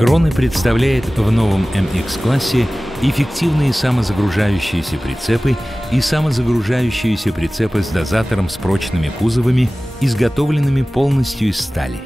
Кроны представляет в новом MX-классе эффективные самозагружающиеся прицепы и самозагружающиеся прицепы с дозатором с прочными кузовами, изготовленными полностью из стали.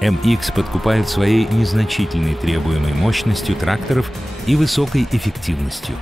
MX подкупают своей незначительной требуемой мощностью тракторов и высокой эффективностью.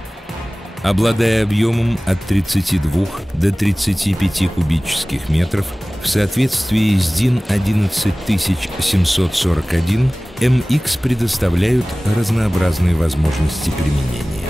Обладая объемом от 32 до 35 кубических метров, в соответствии с DIN 11741 MX предоставляют разнообразные возможности применения.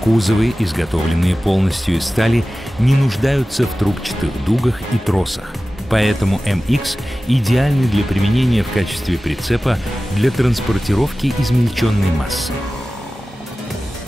Кузовы, изготовленные полностью из стали, не нуждаются в трубчатых дугах и тросах, поэтому MX идеальны для применения в качестве прицепа для транспортировки измельченной массы.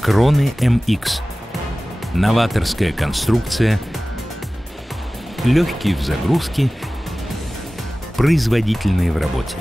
Кроны MX. Новаторская конструкция, легкие в загрузке, производительные в работе.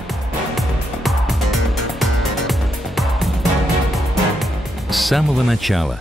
С самого начала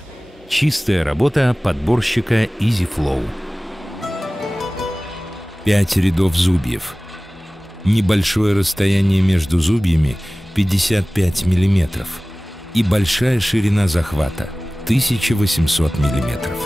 чистая работа подборщика EasyFlow. Пять рядов зубьев. Небольшое расстояние между зубьями 55 мм и большая ширина захвата 1800 мм.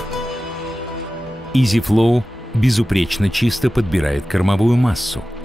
EasyFlow безупречно чисто подбирает кормовую массу –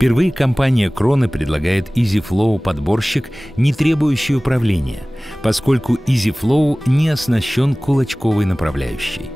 Впервые компания Крона предлагает EasyFlow подборщик, не требующий управления, поскольку EasyFlow не оснащен кулачковой направляющей.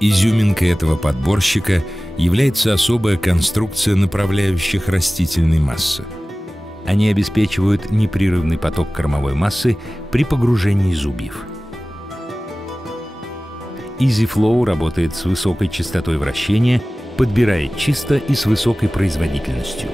Изюминкой этого подборщика является особая конструкция направляющих растительной массы. Они обеспечивают непрерывный поток кормовой массы при погружении зубьев. EasyFlow работает с высокой частотой вращения – подбирает чисто и с высокой производительностью.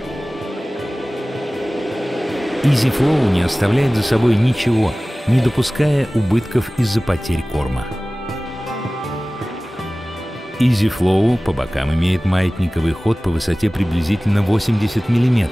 EasyFlow не оставляет за собой ничего, не допуская убытков из-за потерь корма. EasyFlow по бокам имеет маятниковый ход по высоте приблизительно 80 мм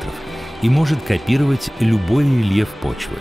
и может копировать любой рельеф почвы.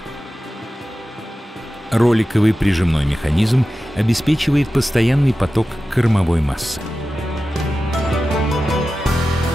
Роликовый прижимной механизм обеспечивает постоянный поток кормовой массы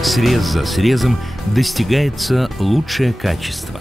срез за срезом достигается лучшее качество.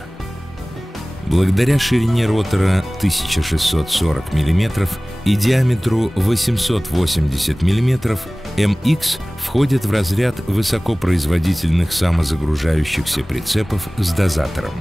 Благодаря ширине ротора 1640 мм и диаметру 880 мм, MX входит в разряд высокопроизводительных самозагружающихся прицепов с дозатором.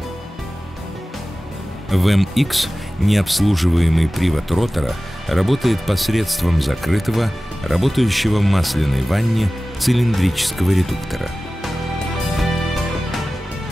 В MX необслуживаемый привод ротора работает посредством закрытого, работающего масляной ванне цилиндрического редуктора.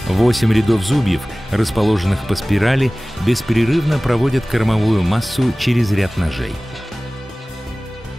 Восемь рядов зубьев, расположенных по спирали, беспрерывно проводят кормовую массу через ряд ножей.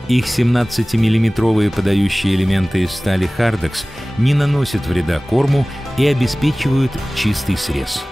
Их 17-миллиметровые подающие элементы из стали Хардекс не наносят вреда корму и обеспечивают чистый срез.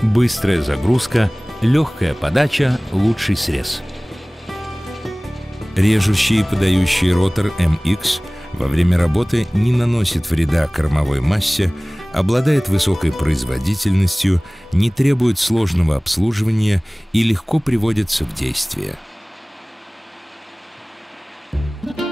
Быстрая загрузка, легкая подача, лучший срез – Режущий и подающий ротор MX во время работы не наносит вреда кормовой массе, обладает высокой производительностью, не требует сложного обслуживания и легко приводится в действие.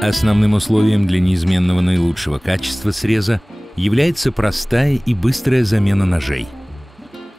Основным условием для неизменного наилучшего качества среза является простая и быстрая замена ножей.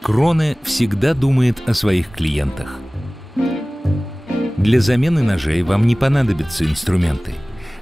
Кроне всегда думает о своих клиентах – для замены ножей вам не понадобятся инструменты,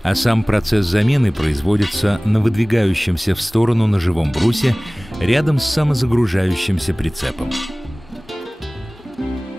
а сам процесс замены производится на выдвигающемся в сторону ножевом брусе рядом с самозагружающимся прицепом.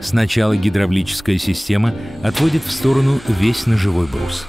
Сначала гидравлическая система отводит в сторону весь ножевой брус.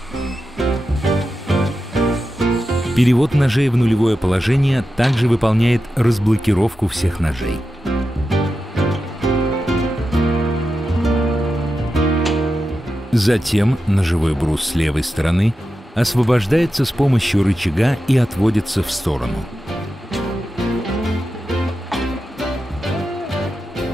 Перевод ножей в нулевое положение также выполняет разблокировку всех ножей. Затем ножевой брус с левой стороны освобождается с помощью рычага и отводится в сторону.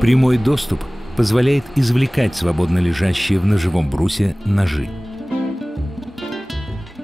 Прямой доступ позволяет извлекать свободно лежащие в ножевом брусе ножи.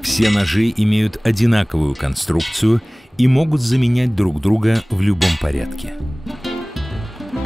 Все ножи имеют одинаковую конструкцию и могут заменять друг друга в любом порядке.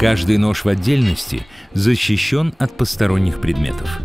Каждый нож в отдельности защищен от посторонних предметов.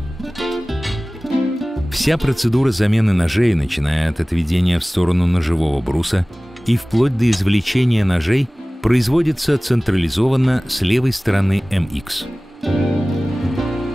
Вся процедура замены ножей, начиная от отведения в сторону ножевого бруса и вплоть до извлечения ножей, производится централизованно с левой стороны MX.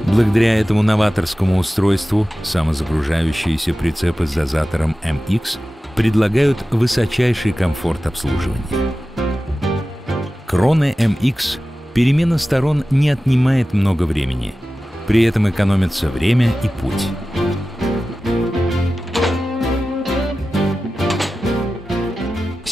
Благодаря этому новаторскому устройству самозагружающиеся прицепы с дозатором MX предлагают высочайший комфорт обслуживания. Кроны MX перемена сторон не отнимает много времени. При этом экономится время и путь.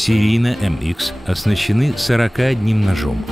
Серийно MX оснащены 41 ножом.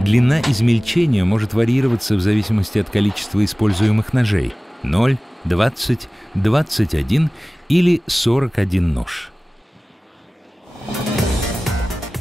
Длина измельчения может варьироваться в зависимости от количества используемых ножей – 0, 20, 21 или 41 нож.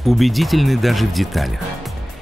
Убедительны даже в деталях.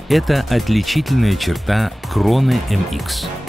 Это отличительная черта кроны MX –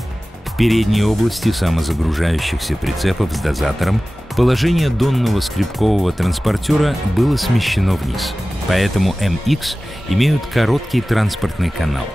в передней области самозагружающихся прицепов с дозатором положение донного скрипкового транспортера было смещено вниз, поэтому MX имеют короткий транспортный канал.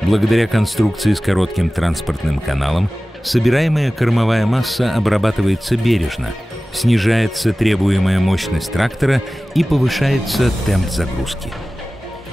Благодаря конструкции с коротким транспортным каналом собираемая кормовая масса обрабатывается бережно, снижается требуемая мощность трактора и повышается темп загрузки.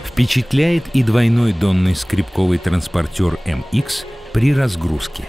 Впечатляет и двойной донный скрипковый транспортер MX при разгрузке.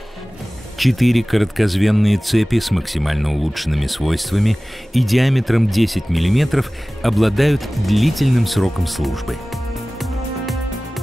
Четыре короткозвенные цепи с максимально улучшенными свойствами и диаметром 10 мм обладают длительным сроком службы.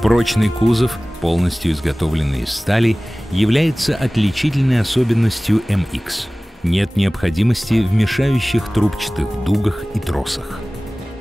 Прочный кузов, полностью изготовленный из стали, является отличительной особенностью MX. Нет необходимости в мешающих трубчатых дугах и тросах.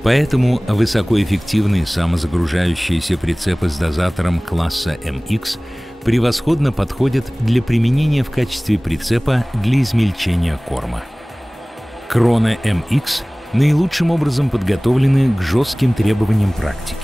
Поэтому высокоэффективные самозагружающиеся прицепы с дозатором класса MX превосходно подходят для применения в качестве прицепа для измельчения корма. Крона MX наилучшим образом подготовлены к жестким требованиям практики.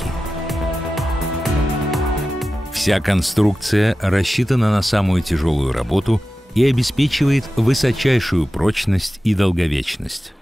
Вся конструкция рассчитана на самую тяжелую работу и обеспечивает высочайшую прочность и долговечность.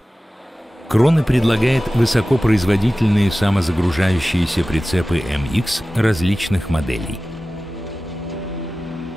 Крона предлагает высокопроизводительные самозагружающиеся прицепы MX различных моделей –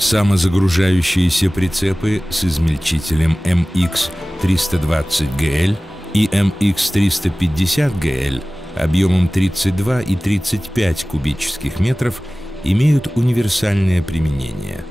самозагружающиеся прицепы с измельчителем MX320GL и MX350GL объемом 32 и 35 кубических метров имеют универсальное применение.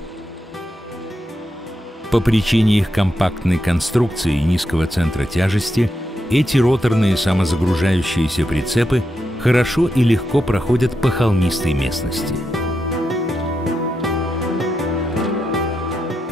По причине их компактной конструкции и низкого центра тяжести эти роторные самозагружающиеся прицепы хорошо и легко проходят по холмистой местности –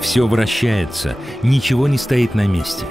Все вращается, ничего не стоит на месте.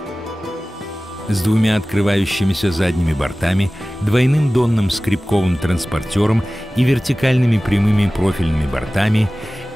С двумя открывающимися задними бортами, двойным донным скрипковым транспортером и вертикальными прямыми профильными бортами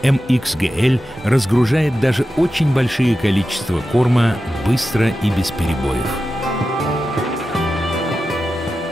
MXGL разгружает даже очень большие количества корма быстро и без перебоев.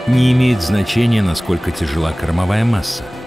Не имеет значения, насколько тяжела кормовая масса –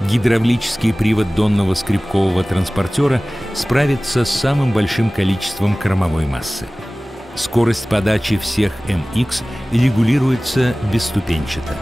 гидравлический привод донного скрипкового транспортера справится с самым большим количеством кормовой массы. Скорость подачи всех MX регулируется бесступенчато.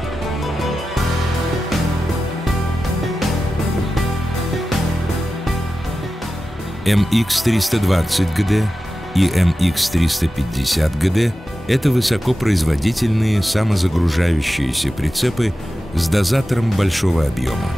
MX320GD и MX350GD – это высокопроизводительные самозагружающиеся прицепы с дозатором большого объема.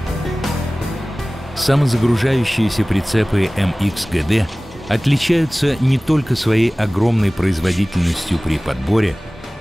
Самозагружающиеся прицепы MXGD отличаются не только своей огромной производительностью при подборе,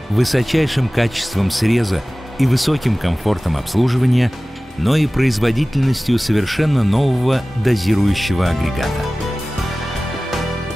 высочайшим качеством среза и высоким комфортом обслуживания, но и производительностью совершенно нового дозирующего агрегата.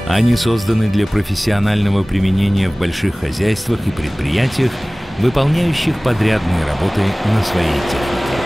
Они созданы для профессионального применения в больших хозяйствах и предприятиях, выполняющих подрядные работы на своей технике.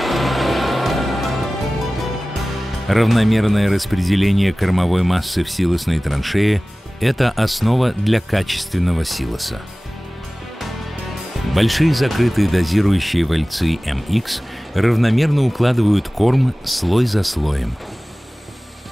Равномерное распределение кормовой массы в силосной траншее – это основа для качественного силоса. Большие закрытые дозирующие вальцы MX равномерно укладывают корм слой за слоем.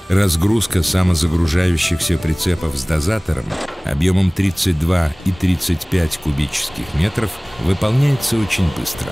Разгрузка самозагружающихся прицепов с дозатором объемом 32 и 35 кубических метров выполняется очень быстро.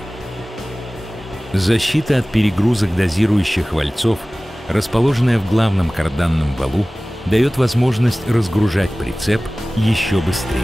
Защита от перегрузок дозирующих вальцов – расположенная в главном карданном валу, дает возможность разгружать прицеп еще быстрее.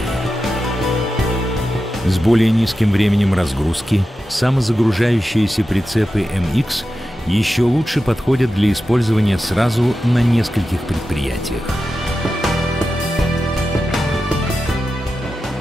С более низким временем разгрузки самозагружающиеся прицепы MX еще лучше подходят для использования сразу на нескольких предприятиях.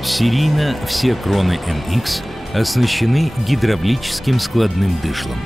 Серийно все кроны MX оснащены гидравлическим складным дышлом.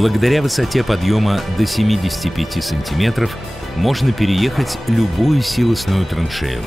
Благодаря высоте подъема до 75 сантиметров можно переехать любую силосную траншею.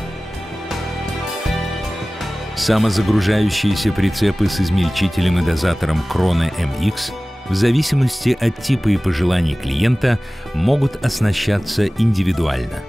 Самозагружающиеся прицепы с измельчителем и дозатором Крона MX в зависимости от типа и пожеланий клиента могут оснащаться индивидуально.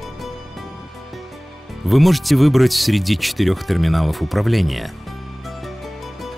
Вы можете выбрать среди четырех терминалов управления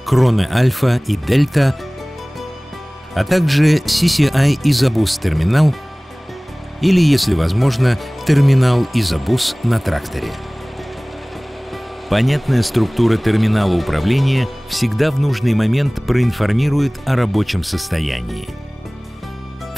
Кроны Альфа и Дельта, а также CCI Изобус терминал или, если возможно, терминал Изобус на тракторе. Понятная структура терминала управления всегда в нужный момент проинформирует о рабочем состоянии.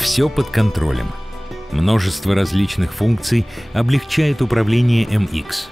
Все под контролем. Множество различных функций облегчает управление MX,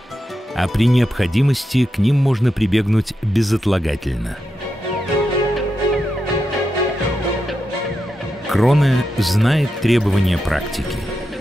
а при необходимости к ним можно прибегнуть безотлагательно. Крона знает требования практики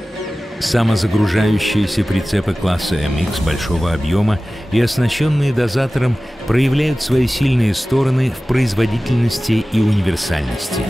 – Самозагружающиеся прицепы класса MX большого объема и оснащенные дозатором проявляют свои сильные стороны в производительности и универсальности.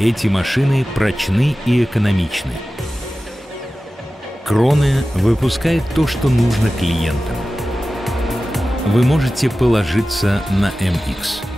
Эти машины прочны и экономичны. Кроны выпускает то, что нужно клиентам. Вы можете положиться на MX.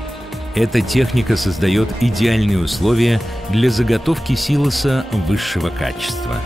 Эта техника создает идеальные условия для заготовки силоса высшего качества.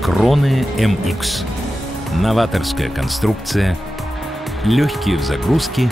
Кроны MX. Новаторская конструкция, легкие в загрузке,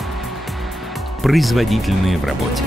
производительные в работе.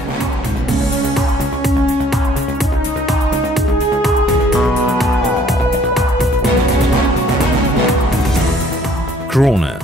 Krona.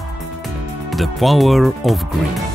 The power of green.